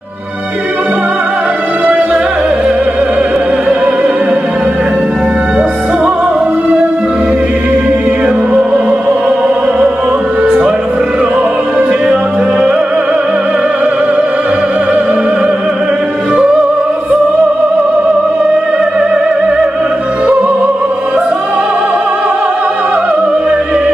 you